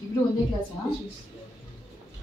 ಇಬ್ರು ಒಂದೇ ಕ್ಲಾಸಾ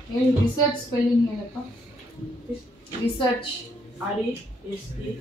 ಹೇಳಿ ರಿಸರ್ಚ್ ಸ್ಪೆಲ್ಲಿಂಗ್ ಹೇಳಪ್ಪ research R E S E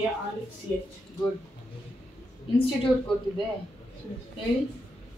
A R C H good institute ಕೊಟ್ಟಿದೆ ಹೇಳಿ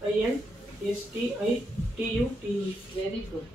I N S T I T U T E very good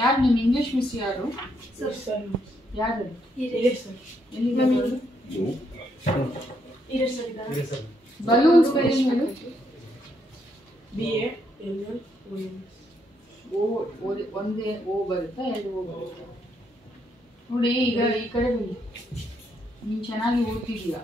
ಯಾರು ನಿಮ್ಮ ಇಂಗ್ಲಿಷ್ ಮಿಸ್ ಯಾರು? ಸರ್ ಯಾರು? ಇದೆ ಸರ್ ಎಲ್ಲಿದೆ ಬಲೂನ್ ಸ್ಪೆಲ್ಲಿಂಗ್ ಹೇಳು B A L L O ಒಂದೇ ಓ ಬರುತ್ತಾ ಎರಡು ಓ ಬರುತ್ತಾ? ನೋಡಿ ಈಗ ಈ ಕಡೆ ಬನ್ನಿ. ನೀನು ಚೆನ್ನಾಗಿ ಓದ್ತಿದೀಯ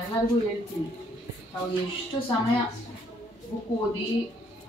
ಎಲ್ಲರಿಗೂ ಹೇಳ್ತೀನಿ. ನಾವು ಎಷ್ಟು ಸಮಯ ಬುಕ್ ಓದಿ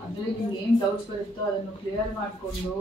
ಅದರಲ್ಲಿ ನಿಮ್ಗೆ ಏನು ಡೌಟ್ಸ್ ಬರುತ್ತೋ ಅದನ್ನು ಕ್ಲಿಯರ್ ಮಾಡಿಕೊಂಡು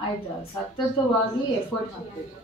ಆಯ್ತಾ ಸತತವಾಗಿ ಎಫರ್ಟ್ ಹಾಕಬೇಕು.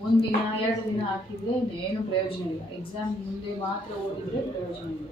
ಒಂದು ದಿನ, ಎರಡು ದಿನ ಹಾಕಿದರೆ ಏನು ಪ್ರಯೋಜನ ಇಲ್ಲ. ಎಕ್ಸಾಮ್ ಮುಂದೆ ಮಾತ್ರ ಓದಿದರೆ ಪ್ರಯೋಜನ ಇಲ್ಲ.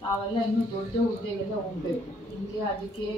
ತಾವೆಲ್ಲ ಇನ್ನೂ ದೊಡ್ಡ ಹುದ್ದೆಗೆಲ್ಲ ಹೋಗಬೇಕು. ನಿಮಗೆ ಅದಕ್ಕೆ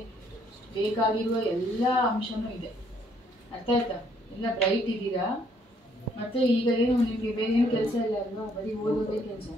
ಬೇಕಾಗಿರುವ ಎಲ್ಲ ಅಂಶನೂ ಇದೆ. ಅರ್ಥ ಆಯ್ತಾ? ಎಲ್ಲ ಬ್ರೈಟ್ ಇದ್ದೀರಾ? ಮತ್ತೆ ಈಗ ಏನು, ನಿಮಗೆ ಬೇರೆ ಏನು ಕೆಲಸ ಇಲ್ಲ ಅಲ್ವಾ? ಬರೀ ಓದೋದೇ ಕೆಲಸ.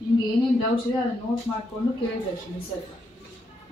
ನಿಮ್ಗೆ ಏನೇನು ಡೌಟ್ಸ್ ಇದೆ, ಅದನ್ನ ನೋಟ್ ಮಾಡಿಕೊಂಡು ಕೇಳಬೇಕು ಹತ್ರ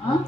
ಹಾಂ?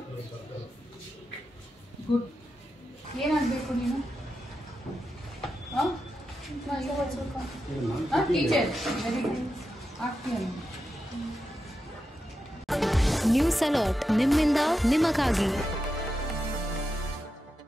ಗುಡ್ ಏನಾಗಬೇಕು ನೀನು? ಟೀಚರ್ ನ್ಯೂಸ್ ಅಲರ್ಟ್ ನಿಮ್ಮಿಂದ ನಿಮಗಾಗಿ.